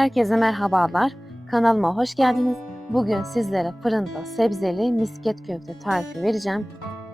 Herkese merhabalar. Kanalıma hoş geldiniz. Bugün sizlere fırında sebzeli misket köfte tarifi vereceğim.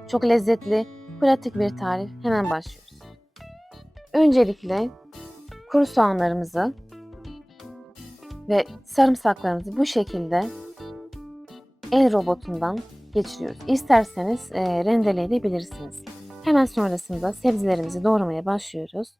Çok lezzetli, pratik bir tarif. Hemen başlıyoruz. Öncelikle kuru soğanlarımızı ve sarımsaklarımızı bu şekilde el robotundan geçiriyoruz. İsterseniz e, rendeleyebilirsiniz. Hemen sonrasında sebzelerimizi doğramaya başlıyoruz.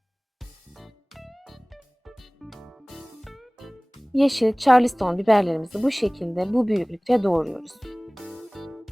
Yeşil Charleston biberlerimizi bu şekilde bu büyüklükte doğruyoruz.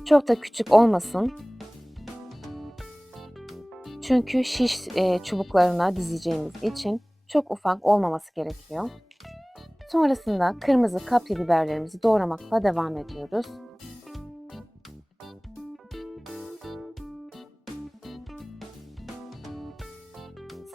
Çok da küçük olmasın. Çünkü şiş e, çubuklarına dizeceğimiz için çok ufak olmaması gerekiyor. Sonrasında kırmızı kapya biberlerimizi doğramakla devam ediyoruz.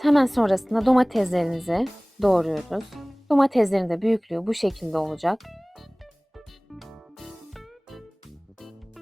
Hemen sonrasında domateslerimizi doğruyoruz. Domateslerin de büyüklüğü bu şekilde olacak.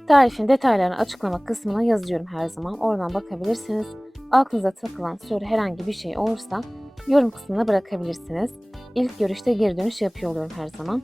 Tarifin detaylarını açıklama kısmına yazıyorum her zaman. Oradan bakabilirsiniz. Aklınıza takılan soru herhangi bir şey olursa yorum kısmına bırakabilirsiniz. İlk görüşte geri dönüş yapıyor oluyorum her zaman.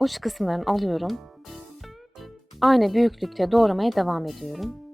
Uç kısımlarını alıyorum. Aynı büyüklükte doğramaya devam ediyorum.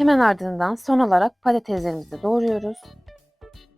Hemen ardından son olarak patateslerimizi doğruyoruz.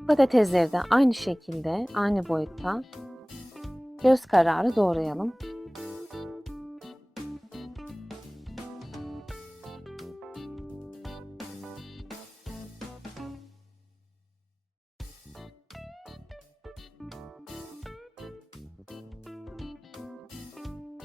Patatesleri de aynı şekilde, aynı boyutta göz kararı doğrayalım.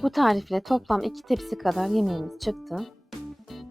Bu tarifle toplam 2 tepsi kadar yemeğimiz çıktı.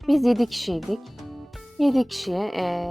Biz 7 kişiydik. 7 kişiye e,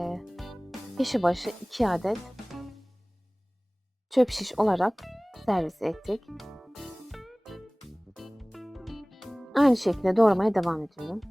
kişi başı 2 adet çöp şiş olarak servis ettik. Aynı şekilde doğramaya devam ediyorum.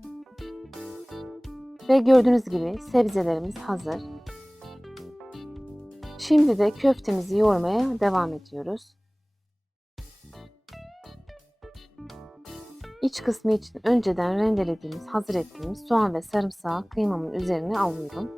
Ve gördüğünüz gibi sebzelerimiz hazır. Şimdi de köftemizi yoğurmaya devam ediyoruz. İç kısmı için önceden rendelediğimiz, hazır ettiğimiz soğan ve sarımsağı kıymamın üzerine alıyorum.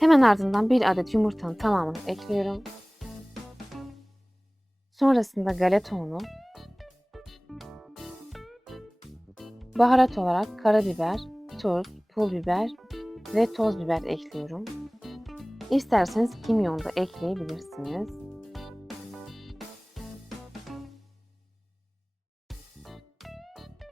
Hemen ardından bir adet yumurtanın tamamını ekliyorum. Sonrasında galeta unu, baharat olarak karabiber, tuz, pul biber ve toz biber ekliyorum. İsterseniz kimyon da ekleyebilirsiniz.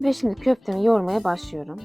Ve şimdi köftemi yoğurmaya başlıyorum.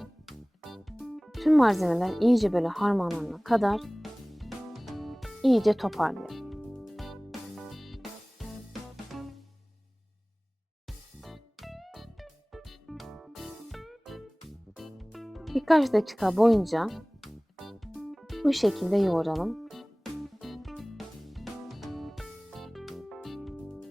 Tüm malzemeler iyice böyle harmanlanana kadar iyice toparlıyorum. Birkaç dakika boyunca bu şekilde yoğuralım.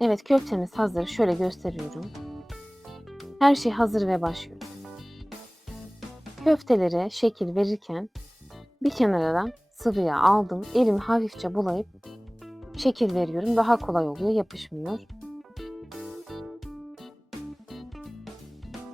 Evet köftemiz hazır. Şöyle gösteriyorum. Her şey hazır ve başlıyoruz. Köftelere şekil verirken bir kenara sıvı yağ aldım. Elimi hafifçe bulayıp şekil veriyorum. Daha kolay oluyor, yapışmıyor.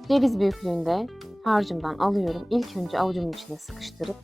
Ceviz büyüklüğünde harcımdan alıyorum. İlk önce avucumun içine sıkıştırıp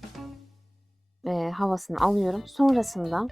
e, havasını alıyorum. Sonrasında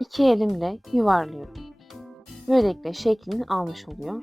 iki elimle yuvarlıyorum. Böylelikle şeklini almış oluyor.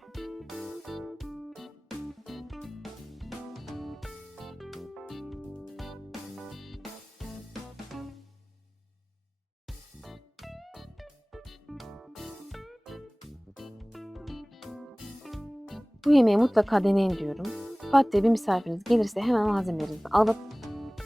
Bu yemeği mutlaka deneyin diyorum. Fatih'te bir misafiriniz gelirse hemen malzemelerinizi alıp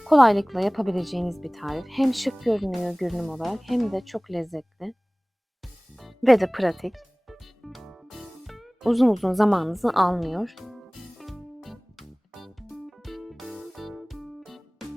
kolaylıkla yapabileceğiniz bir tarif. Hem şık görünüyor görünüm olarak hem de çok lezzetli ve de pratik. Uzun uzun zamanınızı almıyor.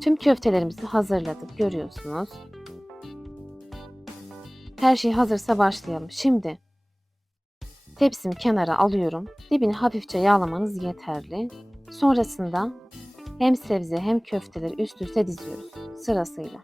Tüm köftelerimizi hazırladık görüyorsunuz. Her şey hazırsa başlayalım. Şimdi Tepsimi kenara alıyorum. Dibini hafifçe yağlamanız yeterli. Sonrasında hem sebze hem köfteleri üst üste diziyoruz sırasıyla.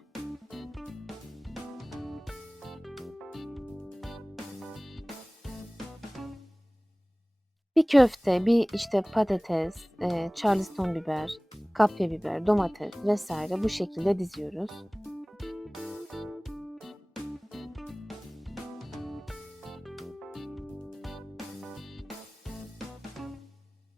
Bir köfte, bir işte patates, e, charleston biber, kapya biber, domates vesaire bu şekilde diziyoruz.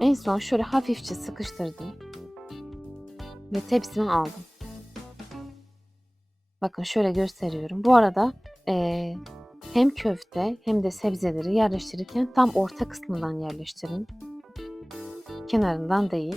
En son şöyle hafifçe sıkıştırdım ve tepsime aldım. Bakın şöyle gösteriyorum. Bu arada eee, hem köfte hem de sebzeleri yerleştirirken tam orta kısmından yerleştirin. Kenarından değil.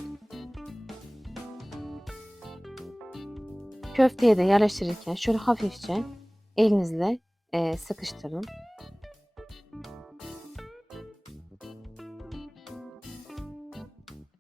Köfteye de yerleştirirken şöyle hafifçe elinizle eee, sıkıştırın.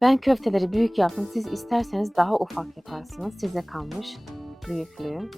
Ben köfteleri büyük yaptım. Siz isterseniz daha ufak yaparsınız. Size kalmış büyüklüğü.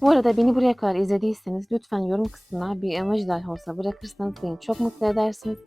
Bu arada beni buraya kadar izlediyseniz lütfen yorum kısmına bir emoji dahi olsa bırakırsanız beni çok mutlu edersiniz.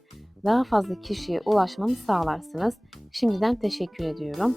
Daha fazla kişiye ulaşmamı sağlarsınız. Şimdiden teşekkür ediyorum.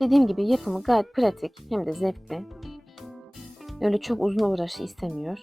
Dediğim gibi yapımı gayet pratik hem de zevkli. Öyle çok uzun uğraşı istemiyor.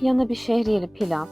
Yanına bir şehriyeli pilav,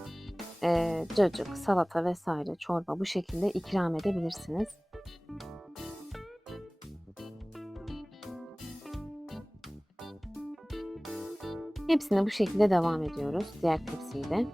eee, cacık, salata vesaire, çorba bu şekilde ikram edebilirsiniz. Hepsine bu şekilde devam ediyoruz. Diğer tepsiyi de.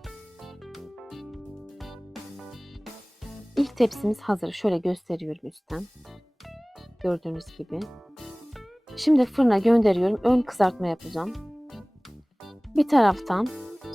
Tepsimiz hazır. Şöyle gösteriyorum üstten. Gördüğünüz gibi. Şimdi fırına gönderiyorum. Ön kızartma yapacağım. Bir taraftan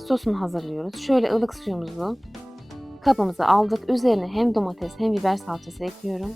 sosunu hazırlıyoruz. Şöyle ılık suyumuzu kabımıza aldık. Üzerine hem domates hem biber salçası ekliyorum.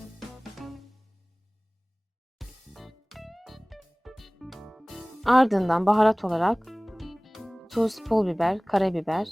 Ardından baharat olarak tuz, pul biber, karabiber,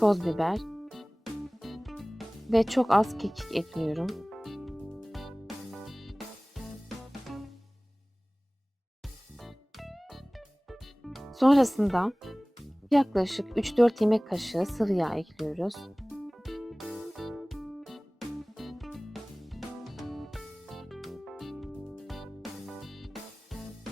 toz biber ve çok az kekik ekliyorum. Sonrasında yaklaşık 3-4 yemek kaşığı sıvı yağ ekliyoruz.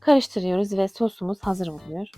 Karıştırıyoruz ve sosumuz hazır oluyor.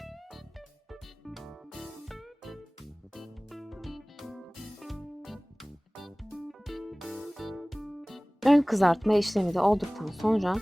Ön kızartma işlemi de olduktan sonra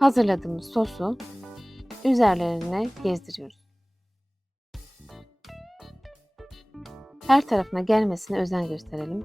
hazırladığımız sosu üzerlerine gezdiriyoruz. Her tarafına gelmesine özen gösterelim.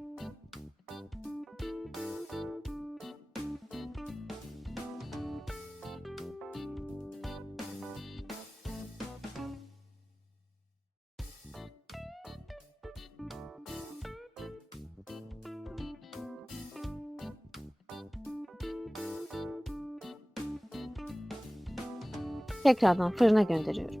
Tekrardan fırına gönderiyorum.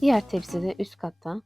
Diğer tepsi de üst katta.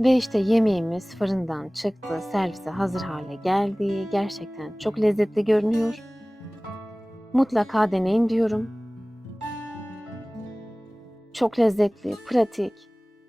Ve işte yemeğimiz fırından çıktı, servise hazır hale geldi. Gerçekten çok lezzetli görünüyor. Mutlaka deneyin diyorum. Çok lezzetli, pratik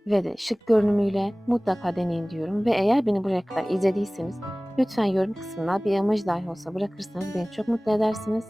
ve de şık görünümüyle mutlaka deneyin diyorum. Ve eğer beni buraya kadar izlediyseniz lütfen yorum kısmına bir emoji dahi olsa bırakırsanız beni çok mutlu edersiniz.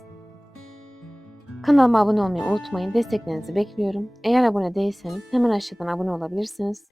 Kanalıma abone olmayı unutmayın. Desteklerinizi bekliyorum. Eğer abone değilseniz hemen aşağıdan abone olabilirsiniz.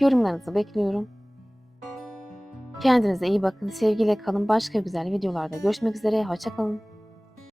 Yorumlarınızı bekliyorum. Kendinize iyi bakın. Sevgiyle kalın. Başka güzel videolarda görüşmek üzere. Hoşçakalın.